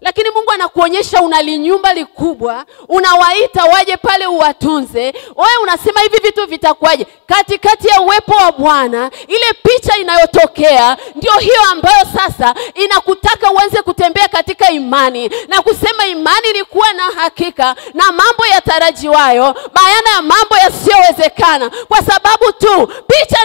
lakini mungu anakuonyesha una linyumba likubwa unawaita waje pale uwatunze. Wewe unasema hivi vitu vitakuwaje? Katikati ya uwepo wa bwana ile picha inayotokea ndio hiyo ambayo sasa inakutaka uanze kutembea katika imani na kusema imani ni kuwa na hakika na mambo yatarajiwayo bayana ya mambo yasiyowezekana. Kwa sababu tu picha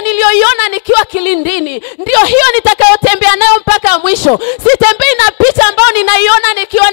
niliyoiona nikiwa kilindini ndio hiyo nitakayotembea nayo mpaka mwisho. Sitembei na picha ambayo ninaiona nikiwa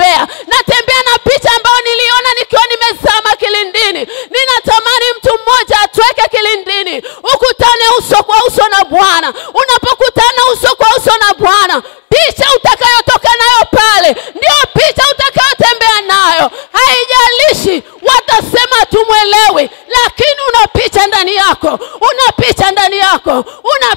ninatembea natembea na picha ambayo niliona nikiwa nimezama kilindini. Ninatamani mtu mmoja atweke kilindini. Ukutane uso kwa uso na bwana. Unapokutana uso kwa uso na bwana picha utakayotoka nayo pale ndio picha utakayotembea nayo. Haijalishi watasema tumwelewi lakini una picha ndani yako. Una picha ndani yako. Una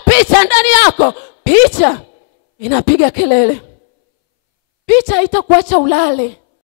picha ndani yako. Picha inapiga kelele picha haitakuacha ulale